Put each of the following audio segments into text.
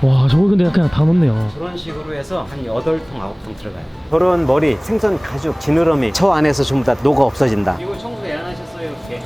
와 저거 근데 그냥 다 넣네요 그런 식으로 해서 한 8통, 9통 들어가요. 그런 머리, 생선 가죽, 지느러미 저 안에서 전부 다 녹아 없어지다. 이거 청소 왜안 하셨어요, 이렇게?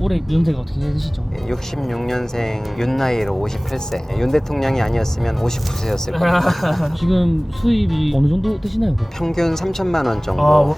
올해 연세가 어떻게 되시죠? 66년생 윤 나이로 58세. 윤 대통령이 아니었으면 59세였을 겁니다. 지금 수입이 어느 정도 되시나요? 평균 3천만 원 정도. 아, 뭐-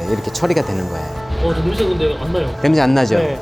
네, 이렇게 처리가 되는 거예요. 어, 저 냄새 근데 안 나요. 냄새 안 나죠? 네.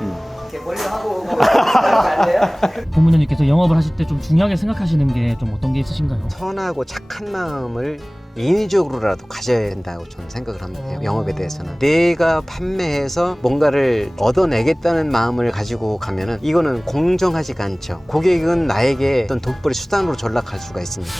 음. 부모님께서 영업을 하실 때 좀 중요하게 생각하시는 게 좀 어떤 게 있으신가요? 선하고 착한 마음을 인위적으로라도 가져야 된다고 저는 생각을 합니다. 어. 영업에 대해서는 내가 판매해서 뭔가를 얻어내겠다는 마음을 가지고 가면은 이거는 공정하지가 않죠. 고객은 나에게 어떤 돈벌이 수단으로 전락할 수가 있습니다.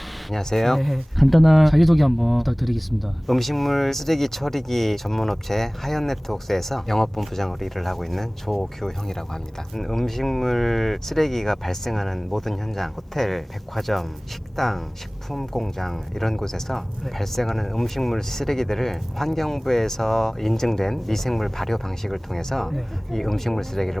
안녕하세요. 네. 간단한 자기소개 한번 부탁드리겠습니다. 음식물 쓰레기 처리기 전문업체 하연네트웍스에서 영업본부장으로 일을 하고 있는 조규형이라고 합니다. 음식물 쓰레기가 발생하는 모든 현장, 호텔, 백화점, 식당, 식품 공장 이런 곳에서 네. 발생하는 음식물 쓰레기들을 환경부에서 인증된 미생물 발효 방식을 통해서 네. 이 음식물 쓰레기를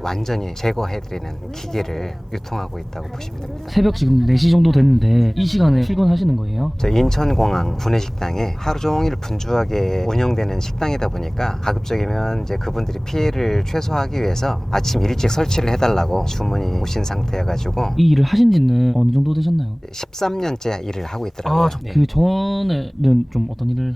완전히 제거해드리는 기계를 유통하고 있다고 보시면 됩니다. 새벽 지금 4시 정도 됐는데 이 시간에 출근하시는 거예요? 저 인천공항 구내식당에 하루 종일 분주하게 운영되는 식당이다 보니까 가급적이면 이제 그분들이 피해를 최소화하기 위해서 아침 일찍 설치를 해달라고 주문이 오신 상태여가지고 이 일을 하신 지는 어느 정도 되셨나요? 13년째 일을 하고 있더라고요. 네. 그 전에는 좀 어떤 일을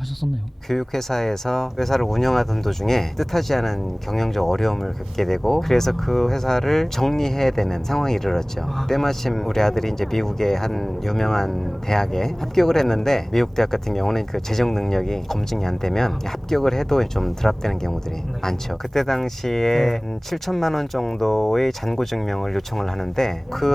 하셨었나요? 교육회사에서 회사를 운영하던 도중에 뜻하지 않은 경영적 어려움을 겪게 되고 그래서 그 회사를 정리해야 되는 상황이 이르렀죠. 아. 때마침 우리 아들이 이제 미국의 한 유명한 대학에 합격을 했는데 미국 대학 같은 경우는 그 재정 능력이 검증이 안 되면 합격을 해도 좀 드랍되는 경우들이 네. 많죠. 그때 당시에 한 7천만 원 정도의 잔고 증명을 요청을 하는데 그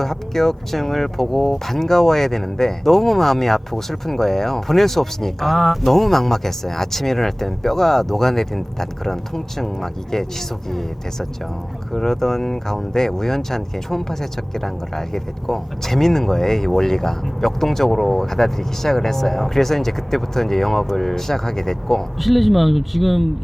합격증을 보고 반가워해야 되는데 너무 마음이 아프고 슬픈 거예요. 보낼 수 없으니까. 아. 너무 막막했어요. 아침에 일어날 때는 뼈가 녹아내린 듯한 그런 통증 막 이게 지속이 됐었죠. 그러던 가운데 우연치 않게 초음파 세척기라는 걸 알게 됐고 재밌는 거예요. 이 원리가 역동적으로 받아들이기 시작을 했어요. 그래서 이제 그때부터 이제 영업을 시작하게 됐고 실례지만 지금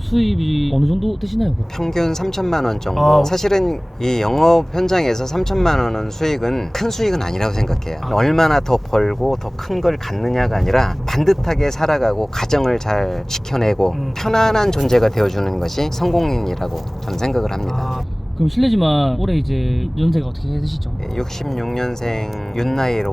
수입이 어느 정도 되시나요? 평균 3천만 원 정도. 아. 사실은 이 영업 현장에서 3천만 원은 수익은 큰 수익은 아니라고 생각해요. 아. 얼마나 더 벌고 더 큰 걸 갖느냐가 아니라 반듯하게 살아가고 가정을 잘 지켜내고 음. 편안한 존재가 되어주는 것이 성공인이라고 저는 생각을 합니다. 아, 그럼 실례지만 올해 이제 연세가 어떻게 되시죠? 66년생 윤 나이로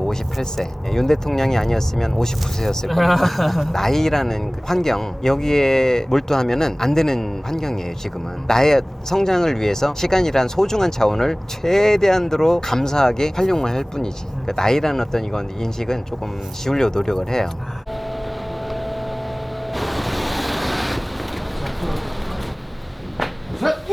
58세. 윤 대통령이 아니었으면 59세였을 겁니다. 나이라는 그 환경 여기에 몰두하면은 안 되는 환경이에요 지금은 나의 성장을 위해서 시간이란 소중한 자원을 최대한으로 감사하게 활용을 할 뿐이지 그 나이라는 어떤 이건 인식은 조금 지우려 노력을 해요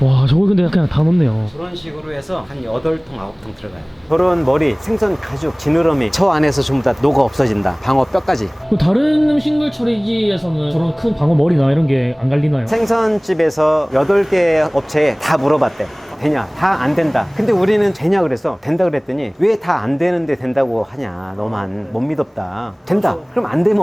와 저거 근데 그냥 다 넣네요. 그런 식으로 해서 한 8통 9통 들어가요 그런 머리 생선 가죽 지느러미 저 안에서 전부 다 녹아 없어진다 방어 뼈까지 그럼 다른 음식물 처리기에서는 저런 큰 방어 머리나 이런 게 안 갈리나요? 생선집에서 8개 업체에 다 물어봤대. 되냐? 다 안 된다. 근데 우리는 되냐 그래서 된다 그랬더니 왜 다 안 되는데 된다고 하냐? 너만 못 믿었다. 된다. 그럼 안 되면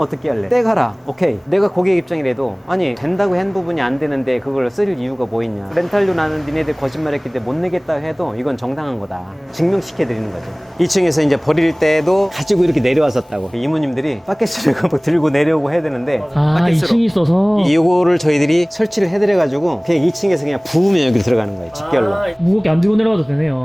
어떻게 할래? 떼가라. 오케이. 내가 고객 입장이라도 아니 된다고 한 부분이 안 되는데 그걸 쓸 이유가 뭐 있냐? 렌탈료 나는 니네들 거짓말했기 때문에 못 내겠다 해도 이건 정당한 거다. 증명시켜 드리는 거죠. 2층에서 이제 버릴 때도 가지고 이렇게 내려왔었다고. 이모님들이 바켓을 막 들고 내려오고 해야 되는데 아 바켓으로 2층이 있어서 이거를 저희들이 설치를 해드려 가지고 그냥 2층에서 그냥 부으면 여기 들어가는 거예요 직결로 아, 무겁게 안 들고 내려가도 되네요.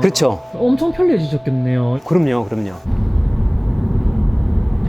그렇죠 엄청 편리해지셨겠네요. 그럼요 그럼요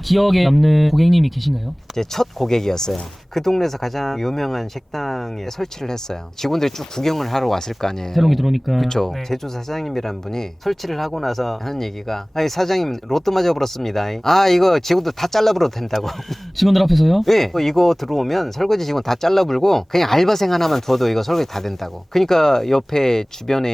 기억에 남는 고객님이 계신가요? 제 첫 고객이었어요 그 동네에서 가장 유명한 식당에 설치를 했어요 직원들이 쭉 구경을 하러 왔을 거 아니에요 새로운 게 들어오니까. 그렇죠 네. 제주 사장님이란 분이 설치를 하고 나서 하는 얘기가 아니 사장님 로또 맞아 버렸습니다 아 이거 직원들 다 잘라버려도 된다고 직원들 앞에서요? 예, 뭐 이거 들어오면 설거지 직원 다 잘라불고 그냥 알바생 하나만 둬도 이거 설거지 다 된다고. 그러니까 옆에 주변에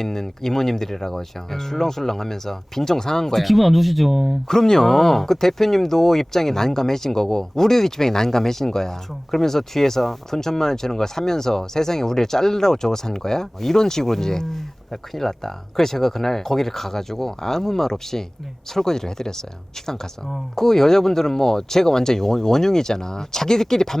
있는 이모님들이라고 하죠. 음. 술렁술렁 하면서 빈정 상한 거야. 기분 안 좋으시죠? 그럼요. 아. 그 대표님도 입장이 난감해진 거고 우리 입장이 난감해진 거야. 그렇죠. 그러면서 뒤에서 돈 천만 원 주는 걸 사면서 세상에 우리를 자르라고 저거 산 거야? 뭐 이런 식으로 이제 음. 나 큰일 났다. 그래서 제가 그날 거기를 가가지고 아무 말 없이 네. 설거지를 해드렸어요. 식당 가서. 어. 그 여자분들은 뭐 제가 완전 원- 원흉이잖아. 자기들끼리 밥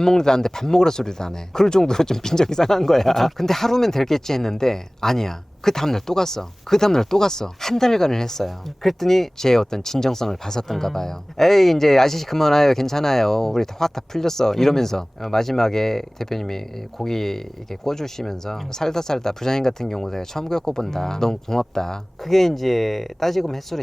먹는다는데 밥 먹으라 소리도 안 해. 그럴 정도로 좀 빈정이 상한 거야. 근데 하루면 될겠지 했는데 아니야. 그 다음날 또 갔어. 그 다음날 또 갔어. 한 달간을 했어요. 그랬더니 제 어떤 진정성을 봤었던가 음. 봐요. 에이 이제 아저씨 그만 와요. 괜찮아요. 우리 다화다 풀렸어. 이러면서 어, 마지막에 대표님이 고기 이렇게 꿔주시면서 음. 살다 살다 부장님 같은 경우 내가 처음 겪어본 다. 음. 너무 고맙다. 그게 이제 따지고 보면 햇소리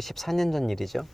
14년 전 일이죠.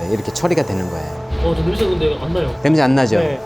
네, 이렇게 처리가 되는 거예요. 어, 저 냄새 근데 안 나요. 냄새 안 나죠? 네.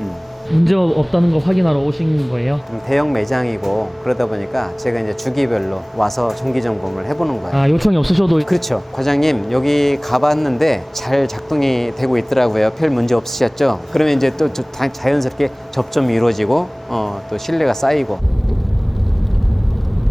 음. 문제 없다는 거 확인하러 오신 거예요? 좀 대형 매장이고 그러다 보니까 제가 이제 주기별로 와서 정기 점검을 해보는 거예요. 아, 요청이 없으셔도 그렇죠. 과장님, 여기 가봤는데 잘 작동이 되고 있더라고요. 별 문제 없으셨죠? 그러면 이제 또 자연스럽게 접점이 이루어지고, 어, 또 신뢰가 쌓이고.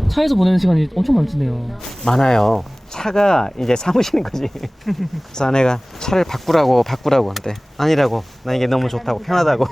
차에서 보내는 시간이 엄청 많겠네요. 많아요. 차가 이제 사무실인 거지. 그래서 아내가 차를 바꾸라고, 바꾸라고 하는데, 아니라고. 나 이게 너무 좋다고, 편하다고.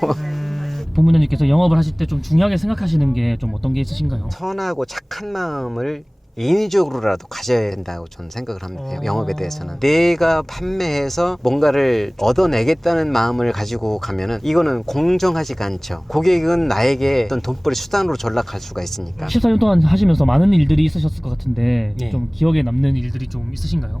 본부장님께서 영업을 하실 때 좀 중요하게 생각하시는 게 좀 어떤 게 있으신가요? 선하고 착한 마음을 인위적으로라도 가져야 된다고 저는 생각을 합니다. 어. 영업에 대해서는. 내가 판매해서 뭔가를 얻어내겠다는 마음을 가지고 가면은 이거는 공정하지가 않죠. 고객은 나에게 어떤 돈벌이 수단으로 전락할 수가 있으니까. 14년 동안 하시면서 많은 일들이 있으셨을 것 같은데 네. 좀 기억에 남는 일들이 좀 있으신가요?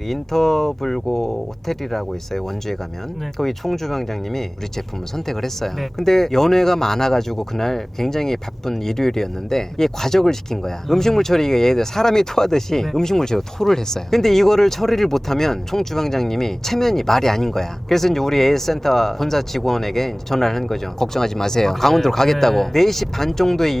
인터불고 호텔이라고 있어요. 원주에 가면. 네. 거기 총주방장님이 우리 제품을 선택을 했어요. 네. 근데 연회가 많아가지고 그날 굉장히 바쁜 일요일이었는데 이게 과적을 시킨 거야. 음식물 처리가 예를 들어 사람이 토하듯이 네. 음식물 처리가 토를 했어요. 근데 이거를 처리를 못하면 총 주방장님이 체면이 말이 아닌 거야. 그래서 이제 우리 AS센터 본사 직원에게 전화를 한 거죠. 걱정하지 마세요. 아? 강원도로 가겠다고. 네. 4시 반 정도의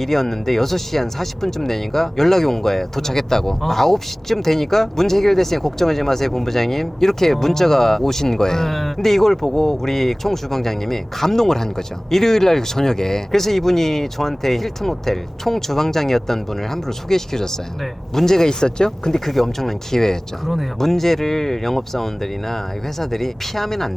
일이었는데 6시 한 40분쯤 되니까 연락이 온 거예요. 도착했다고. 아. 아. 9시쯤 되니까 문제 해결됐으니 걱정하지 마세요, 본부장님. 이렇게 아. 문자가 오신 거예요. 네. 근데 이걸 보고 우리 총 주방장님이 감동을 한 거죠. 일요일 날 저녁에. 그래서 이분이 저한테 힐튼 호텔 총 주방장이었던 분을 한 분을 소개시켜줬어요. 네. 문제가 있었죠? 근데 그게 엄청난 기회였죠. 그러네요. 문제를 영업사원들이나 회사들이 피하면 안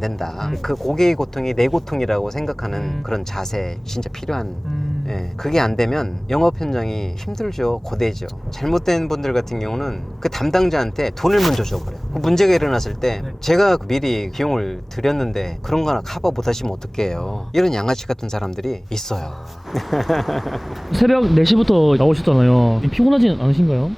된다. 음. 그 고객의 고통이 내 고통이라고 생각하는 음. 그런 자세 진짜 필요한 음. 예, 그게 안 되면 영업 현장이 힘들죠, 고되죠. 잘못된 분들 같은 경우는 그 담당자한테 돈을 먼저 줘버려요. 그 문제가 일어났을 때 네. 제가 비밀히 비용을 드렸는데 그런 거 하나 커버 못 하시면 어떡해요. 이런 양아치 같은 사람들이 있어요. 새벽 4시부터 나오셨잖아요. 피곤하진 않으신가요?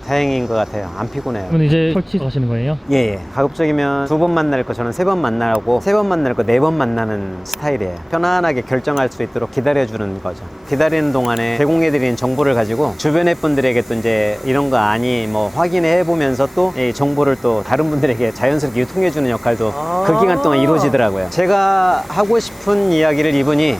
다행인 것 같아요. 안 피곤해요. 그러면 이제 설치 가시는 거예요? 예, 예. 가급적이면 두 번 만날 거 저는 세 번 만나고 세 번 만날 거 네 번 만나는 스타일이에요. 편안하게 결정할 수 있도록 기다려주는 거죠. 기다리 는 동안에 제공해드리는 정보를 가지고 주변의 분들에게 또 이제 이런 거 아니 뭐 확인해 보면서 또 이 정보를 또 다른 분들에게 자연스럽게 유통해주는 역할도 그 기간 동안 이루어지더라고요. 제가 하고 싶은 이야기를 이분이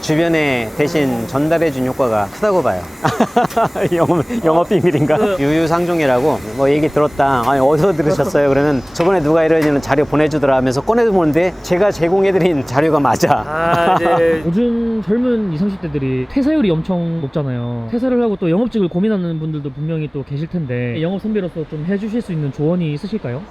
주변에 대신 전달해준 효과가 크다고 봐요. 영업, 영업 비밀인가? 유유상종이라고 뭐 얘기 들었다. 아니 어디서 들으셨어요? 그러면 저번에 누가 이러는 자료 보내주더라 하면서 꺼내보는데 제가 제공해드린 자료가 맞아. 아, 이제 요즘 젊은 20, 30대들이 퇴사율이 엄청 높잖아요. 퇴사를 하고 또 영업직을 고민하는 분들도 분명히 또 계실 텐데 영업 선배로서 좀 해주실 수 있는 조언이 있으실까요?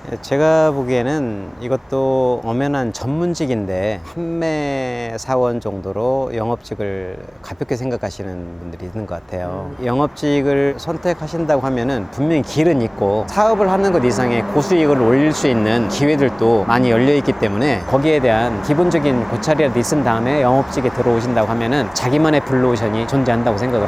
제가 보기에는 이것도 엄연한 전문직인데 판매 사원 정도로 영업직을 가볍게 생각하시는 분들이 있는 것 같아요. 영업직을 선택하신다고 하면은 분명히 길은 있고 사업을 하는 것 이상의 고수익을 올릴 수 있는 기회들도 많이 열려 있기 때문에 거기에 대한 기본적인 고찰이라도 있은 다음에 영업직에 들어오신다고 하면은 자기만의 블루오션이 존재 한다고 생각을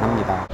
합니다.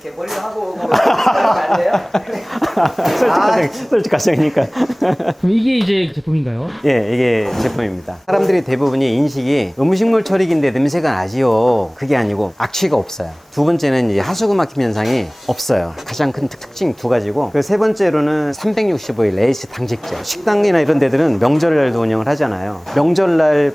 이렇게 멀리 하고 안 돼요? 솔직하시, 솔직하시니까. 그럼 이게 이제 제품인가요? 예, 이게 제품입니다. 사람들이 대부분이 인식이 음식물 처리기인데 냄새가 나지요. 그게 아니고 악취가 없어요. 두 번째는 이제 하수구 막힘 현상이 없어요. 가장 큰 특- 특징 두 가지고 그 세 번째로는 365일 레이스 당직제. 식당이나 이런 데들은 명절날도 운영을 하잖아요. 명절날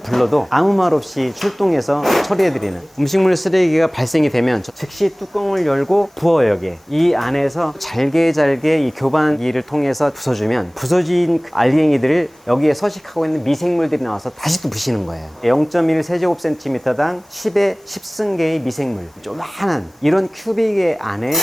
불러도 아무 말 없이 출동해서 처리해드리는 음식물 쓰레기가 발생이 되면 저- 즉시 뚜껑을 열고 부어요 여기에. 이 안에서 잘게 잘게 이 교반기를 통해서 부숴주면 부서진 그 알갱이들을 여기에 서식하고 있는 미생물들이 나와서 다시 또 부시는 거예요. 0.1 세제곱센티미터당 10에 10승계의 미생물, 조만한 이런 큐빅의 안에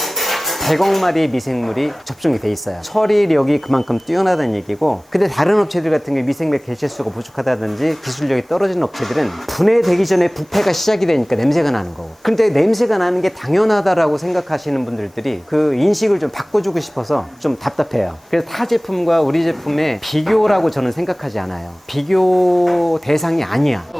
100억 마리의 미생물이 접종이 돼 있어요. 처리력이 그만큼 뛰어나다는 얘기고 근데 다른 업체들 같은 경우 미생물 개체수가 부족하다든지 기술력이 떨어진 업체들은 분해되기 전에 부패가 시작이 되니까 냄새가 나는 거고 근데 냄새가 나는 게 당연하다라고 생각하시는 분들들이 그 인식을 좀 바꿔주고 싶어서 좀 답답해요. 그래서 타 제품과 우리 제품의 비교라고 저는 생각하지 않아요. 비교 대상이 아니야.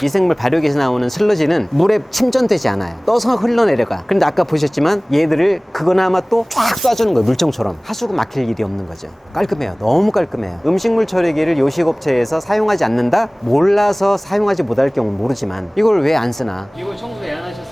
미생물 발효기에서 나오는 슬러지는 물에 침전되지 않아요. 떠서 흘러내려가. 그런데 아까 보셨지만 얘들을 그거나마 또 쫙 쏴주는 거예요. 물총처럼. 하수구 막힐 일이 없는 거죠. 깔끔해요. 너무 깔끔해요. 음식물 처리기를 요식업체에서 사용하지 않는다? 몰라서 사용하지 못할 경우는 모르지만 이걸 왜 안 쓰나? 이거 청소 왜안 하셨어요,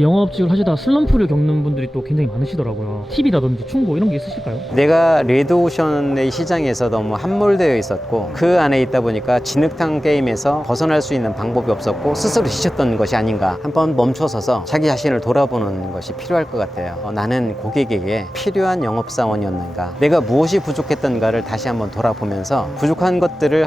영업직을 하시다가 슬럼프를 겪는 분들이 또 굉장히 많으시더라고요. 팁이라든지 충고 이런 게 있으실까요? 내가 레드오션의 시장에서 너무 함몰되어 있었고 그 안에 있다 보니까 진흙탕 게임에서 벗어날 수 있는 방법이 없었고 스스로 지쳤던 것이 아닌가 한번 멈춰서서 자기 자신을 돌아보는 것이 필요할 것 같아요 어, 나는 고객에게 필요한 영업사원이었는가 내가 무엇이 부족했던가를 다시 한번 돌아보면서 부족한 것들을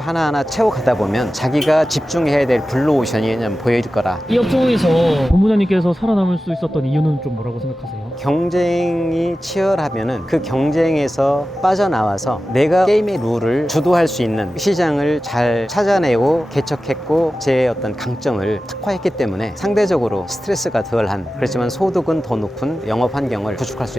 하나하나 채워가다 보면 자기가 집중해야 될 블루오션이 보일 거라 이 업종에서 본부장님께서 살아남 을 수 있었던 이유는 좀 뭐라고 생각하세요? 경쟁이 치열하면은 그 경쟁에서 빠져나와서 내가 게임의 룰을 주도할 수 있는 시장을 잘 찾아내고 개척했고 제 어떤 강점을 특화했기 때문에 상대적으로 스트레스가 덜한 그렇지만 소득은 더 높은 영업 환경을 구축할 수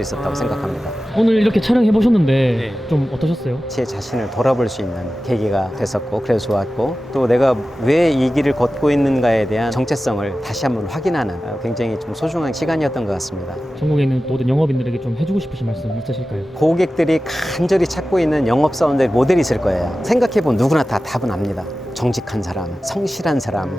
있었다고 생각합니다. 오늘 이렇게 촬영해 보셨는데 좀 어떠셨어요? 제 자신을 돌아볼 수 있는 계기가 됐었고 그래서 좋았고 또 내가 왜 이 길을 걷고 있는가에 대한 정체성을 다시 한번 확인하는 어, 굉장히 좀 소중한 시간이었던 것 같습니다. 전국에 있는 모든 영업인들에게 좀 해주고 싶으신 말씀 있으실까요? 고객들이 간절히 찾고 있는 영업 사원들 모델이 있을 거예요. 생각해보면 누구나 다 답은 압니다. 정직한 사람, 성실한 사람,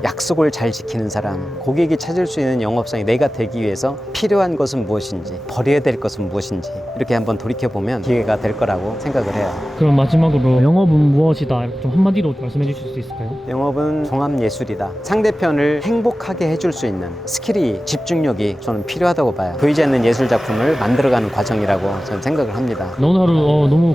약속을 잘 지키는 사람, 고객이 찾을 수 있는 영업사원이 내가 되기 위해서 필요한 것은 무엇인지, 버려야 될 것은 무엇인지, 이렇게 한번 돌이켜보면 기회가 될 거라고 생각을 해요. 그럼 마지막으로 영업은 무엇이다 이렇게 좀 한마디로 말씀해 주실 수 있을까요? 영업은 종합예술이다. 상대편을 행복하게 해줄 수 있는 스킬이, 집중력이 저는 필요하다고 봐요. 보이지 않는 예술 작품을 만들어가는 과정이라고 저는 생각을 합니다. 오늘 하루 어, 너무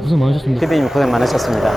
고생 많으셨습니다. 피디님 고생 많으셨습니다.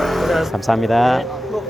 감사합니다. 뭐